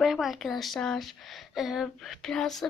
Merhaba arkadaşlar. Ee, biraz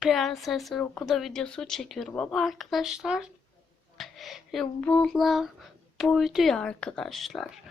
Prensesler Okulda videosu çekiyorum ama arkadaşlar e, bununla buydu ya arkadaşlar.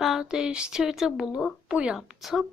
Ben değiştirdim bunu. Bu yaptım.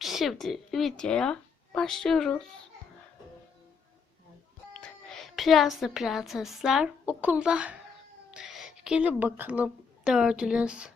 Şimdi videoya başlıyoruz. Prensle prensesler okulda. Gelin bakalım dördünüz.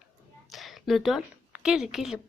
Neden? Gelin gelin.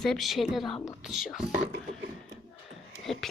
Size bir şeyler anlatacağız. Hep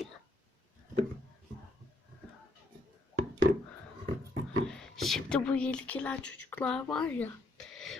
Şimdi bu yeni çocuklar var ya.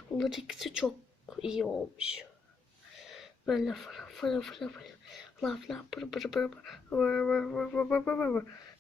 Onların ikisi çok iyi olmuş. Böyle fıra fıra fıra fıra. Laf laf pır pır pır pır.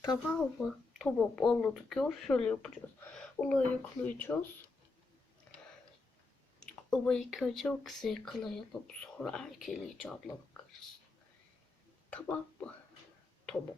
Tamam mı? Tamam anladık ya. Şöyle yapacağız. Onları yakalayacağız. Ama ilk önce o kızı yakalayalım. Sonra erkeğiyle icabına bakarız. Tamam mı? Tamam.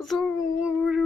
Zor.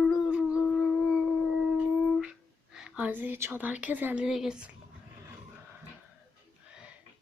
Arziyi çal herkes yerlere geçsin.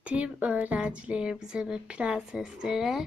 Tüm öğrencilerimize ve prenseslere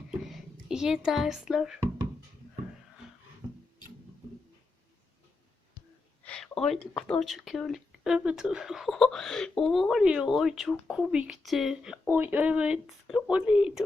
iyi dersler. Ay ne kadar çok iyi. O var ya ay çok komikti. Ay evet. O neydi?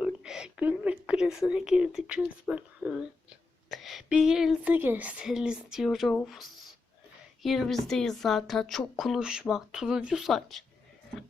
Gülmek krizine girdik resmen. Evet. Bir yerinize geçseniz diyoruz. Yerimizdeyiz zaten. Çok konuşma. Turuncu saç.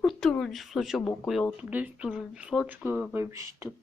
O turuncu saça bakıyordum. Hiç turuncu saç görmemiştim.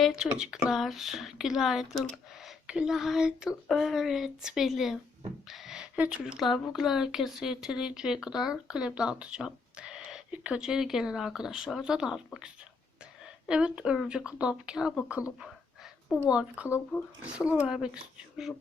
Evet çocuklar, günaydın. Günaydın öğretmenim. Evet çocuklar, bugün herkese yeterince kadar kalem dağıtacağım. İlk önce yeni gelen arkadaşlardan dağıtmak istiyorum. Evet örümcek adam gel bakalım. Bu mavi kalemı sana vermek istiyorum.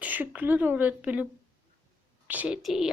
Teşekkürler öğretmenim. Şey değil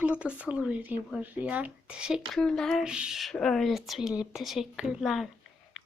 Bunu da sana vereyim yani. Teşekkürler öğretmenim. Teşekkürler.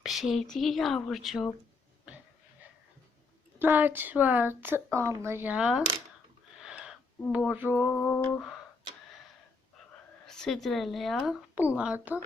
Bir şey değil yavrucuğum. Lacivert alaya. Moru. Sidrelea. Bunlar da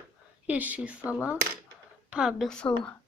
yeşil sala. Pembe sala.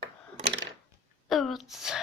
Evet.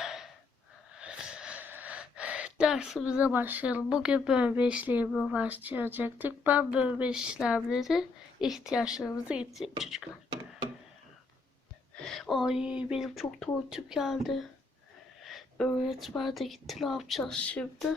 Dersimize başlayalım. Bugün bölme işlemi başlayacaktık. Ben bölme işlemleri ihtiyaçlarımızı getireyim çocuklar. Ay benim çok tuvaletim geldi. Öğretmen de gitti ne yapacağız şimdi?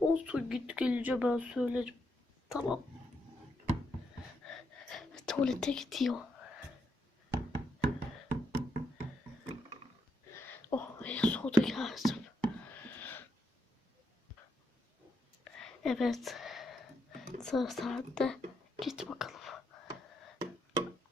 Olsun git gelince ben söylerim. Tamam. Tuvalete gidiyor. Oh en sonunda geldim. Evet. Sıra saatte. Git bakalım.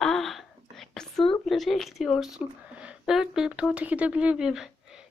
Ah. Kızım nereye gidiyorsun? Evet benim tuvalete gidebilir miyim?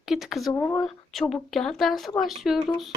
Git kızım ama çabuk gel. Derse başlıyoruz.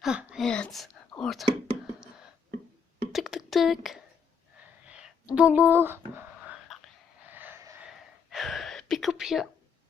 Ha evet. Orada. Tık tık tık. Dolu. Bir kapıyı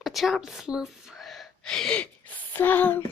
açar mısınız? Sen.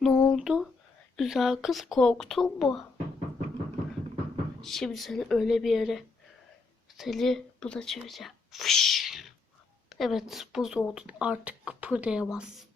ne oldu? Güzel kız korktun mu? Şimdi seni öyle bir yere seni buna çevireceğim. Fış. Evet buz oldun artık kıpırdayamazsın.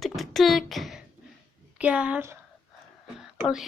Tık tık tık. Gel. Ay.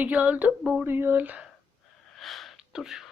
E geldim mi oraya? Dur.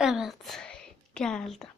Evet. Geldim.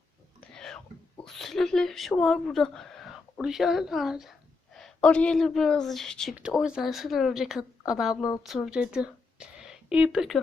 Sinirli şu var burada. Oraya nerede? Oraya biraz iş çıktı. O yüzden sen örümcek adamla otur dedi. İyi peki.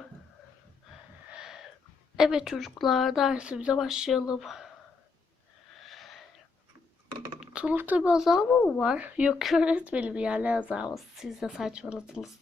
Evet çocuklar dersimize başlayalım sınıfta bir azalma mı var? Yok öğretmenim ya ne azalması siz de saçmaladınız.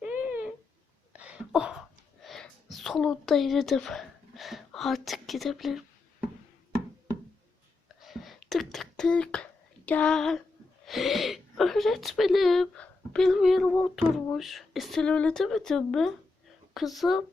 Hmm. Oh, sonunda eridim. Artık gidebilirim. Tık tık tık. Gel. Öğretmenim. Benim yerime oturmuş. E sen öyle demedin mi? Kızım.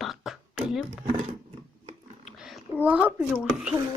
Bak benim. Ne yapıyorsun?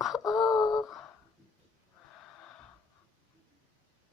Aa!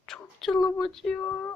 Çok canım acıyor.